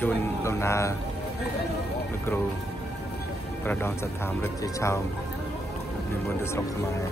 ជួនដំណើរលោកគ្រូប្រដងសត្វធម្មរឹកជាឆោមនិមន្តទៅស្រុកខ្មែរ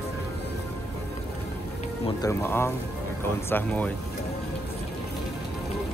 មុនទៅមកអង្គកូនសិស្សមួយ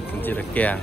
ខ្ញុំជារកាំង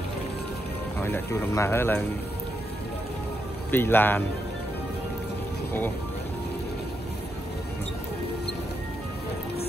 ហើយអ្នកជួនដំណើរឡើងពីឡានអូ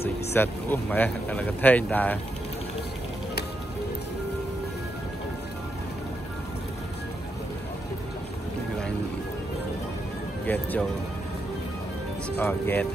ស៊ីពិសិដ្ឋអូម៉ែតែលកថេងដែរ get cho uh, get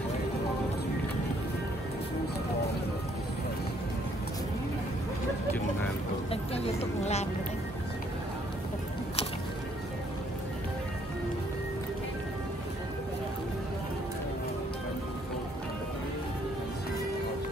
chừng làm đấy.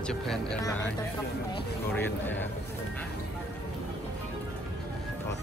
Japan Airlines Korean Air. Thọ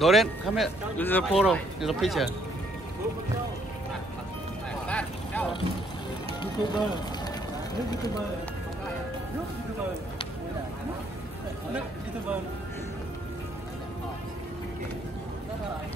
Dorian, come here. This is a photo. This is a picture.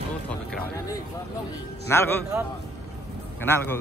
Ô, thọ cái cào. Là cô. Cái nào là cô.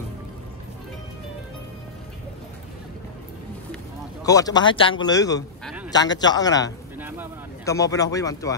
Cô cho ba trang vào lưới cô. Trang ចាំងកញ្ចក់ហ្នឹងណាតមកពីនោះវិញបានទោះ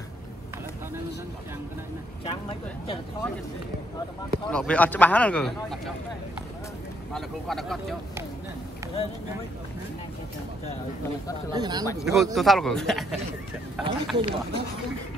ចាំងមិនក៏ចិត្តថយដល់វាអត់ច្បាស់ហ្នឹងគឺបាទលោកគ្រូគាត់គាត់ចុះលោកទូរស័ព្ទលោកគ្រូ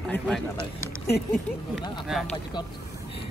អាយបែកដល់ហើយអត់ចាំបាច់គាត់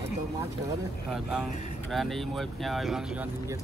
អត់ទៅមកច្រើនហើយបងរានីមួយផ្ញើឲ្យបងយន់ទៀត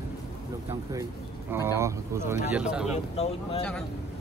លោកចង់ឃើញអូគ្រូសុនជាតិលោកគ្រូដូចមើល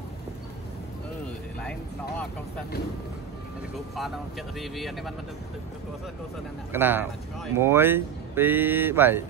cái nào? Muối pi bảy.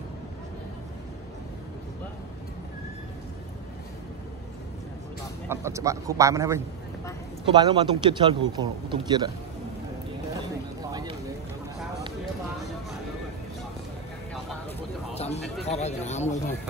Bạn khúc bài mà này mình khúc bài nó mà tung kiệt chơi của của tung kiệt ạ.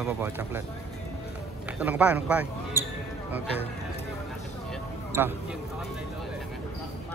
Bỏ bỏ chọc lại. Nó có bài nó có bài. Ok. Vâng.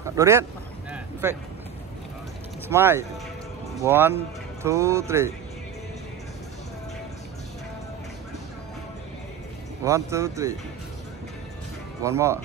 nào đồ điện. Vậy. Smile. One, two, three. One, two, three. One more.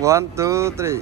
One, two, three.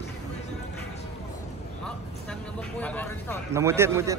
Năm mươi tiết, năm tiết.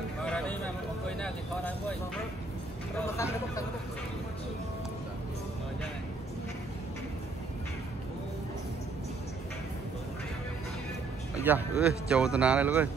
អាយ៉ាអើចូលតាណានេះលោកអើយ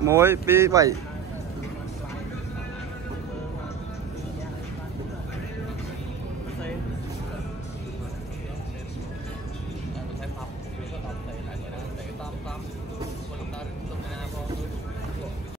1 2 3